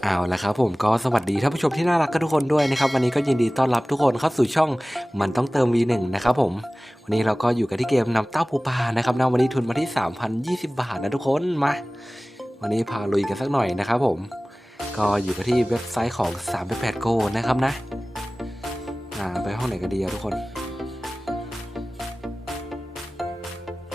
เอาละครับผมก็สวัสดีท่านผู้ชมที่น่ารักกันทุกคนด้วยนะครับ วันนี้ก็ยินดีต้อนรับทุกคนเข้าสู่ช่องมันต้องเติม V1 นะครับผม วันนี้เราก็อยู่กันที่เกมนำเต้าปูปลานะครับนะวันนี้ทุนมาที่ 3,020 บาทนะทุกคนมา วันนี้พาลุยกันสักหน่อยนะครับผม ก็อยู่กันที่เว็บไซต์ของ388 Go นะครับนะอ่าไปห้องไหนกันดีอะทุกคน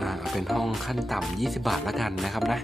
อ่าเอาเป็นห้องขั้นต่ำ20 บาทละกันนะครับนะ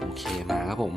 โอเคมาครับผม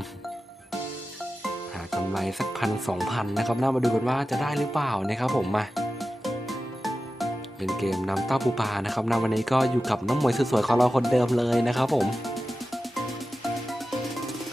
กำไรสักพันสองพันนะครับน่ามาดูกันว่าจะได้หรือเปล่านะครับผมมา เป็นเกมน้ำเต้าปูปลานะครับนาวันนี้ก็อยู่กับน้องมวยสวยๆของเราคนเดิมเลยนะครับผม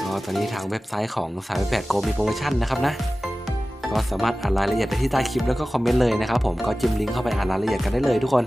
ก็ตอนนี้ทางเว็บไซต์ของสายแปดโกมีโปรโมชั่นนะครับนะก็สามารถอ่านรายละเอียดได้ที่ใต้คลิปแล้วก็คอมเมนต์เลยนะครับผมก็จิ้มลิงก์เข้าไปอ่านรายละเอียดกันได้เลยทุกคน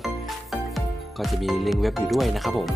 ก็จะมีลิงก์เว็บอยู่ด้วยนะครับผม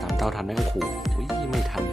ตามเต้าทันไหมโอ้โหไม่ทัน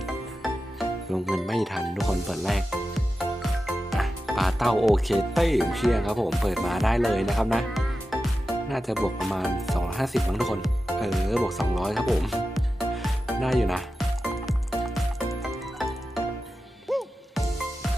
เงินไม่ทันทุกคนเปิดแรกปลาเต้าโอเคเต้เชียงครับผมเปิดมาได้เลยนะครับนะ น่าจะบวกประมาณ 250มั้งทุกคน เออบวก 200 ครับผม ได้อยู่นะ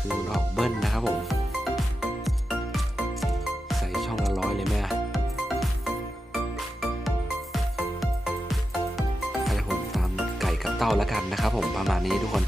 คือดอกเบิ้ลนะครับผม ใส่ช่องละร้อยเลยแม่อะให้ผมตามไก่กับเต้าแล้วกันนะครับผมประมาณนี้ทุกคน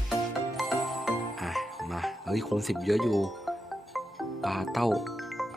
ฮ้ยคูณสิบเยอะอยู่ปลาเต้า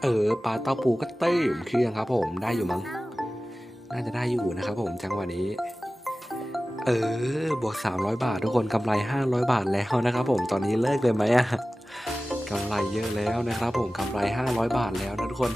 เออปลาเต้าปูก็เต้มเครื่องครับ ผมได้อยู่มั้งน่าจะได้อยู่นะครับ ผมจังหวะนี้ เออบวก300 บาท ทุกคนกำไร 500 บาทแล้วนะครับ ผมตอนนี้เลิกเลยไหมอะกำไรเยอะแล้วนะครับ ผมกำไร 500 บาทแล้วนะทุกคน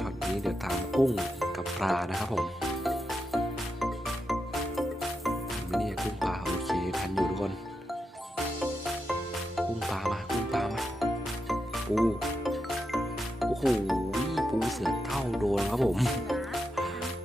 ช็อตนี้เดี๋ยวตามกุ้งกับปลานะครับผมไม่นี่กุ้งปลา ปูโอ้โหปูเสือเท่าโดนครับผม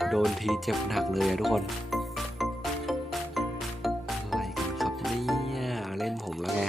โดนทีเจ็บหนักเลยทุกคนอะไรกันครับเนี่ยเล่นผมแล้วไง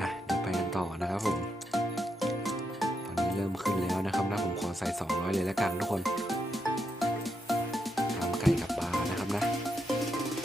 อะเดี๋ยวไปกันต่อนะครับผม ตอนนี้เริ่มขึ้นแล้วนะครับนะผมขอใส่ 200 เลยแล้วกันทุกคนทำไก่กับปลานะครับนะ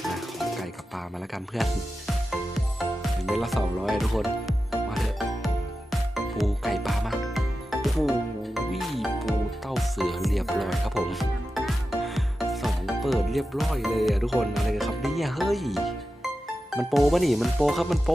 นะขอไก่กับปลามาแล้วกันเพื่อน เป็นเม็ดละ200อะทุกคน มาเถอะปูไก่ปลามาโอ้โหปูเต้าเสือเรียบร้อยครับผมสองเปิดเรียบร้อยเลยอะทุกคนอะไรกันครับเนี่ยเฮ้ย มันโปปะนี่มันโปครับมันโป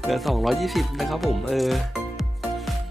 เหลือสองร้อยยี่สิบนะครับผมเออ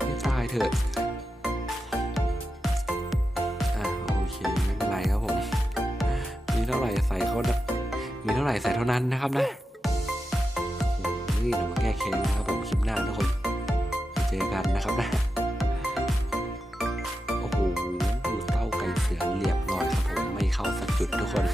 ไม่ตายเถอะอะโอเคไม่เป็นไรครับผมมีเท่าไหร่ใส่เขานะมีเท่าไหร่ใส่เท่านั้นนะครับนะ โอ้โหเดี๋ยวมาแก้แค้นนะครับผมคลิปหน้าทุกคนเจอกันนะครับนะโอ้โหเต้าไก่เสือเรียบร้อยครับผมไม่เข้าสักจุดทุกคน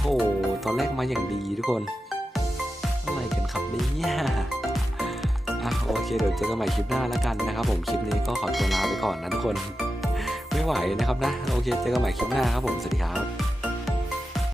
โอ้โหตอนแรกมาอย่างดีทุกคนอะไรกันครับเนี่ยอะโอเคเดี๋ยวเจอกันใหม่คลิปหน้าแล้วกันนะครับ ผมคลิปนี้ก็ขอตัวลาไปก่อนนะทุกคน ไม่ไหวนะครับนะโอเคเจอกันใหม่คลิปหน้าครับผมสวัสดีครับ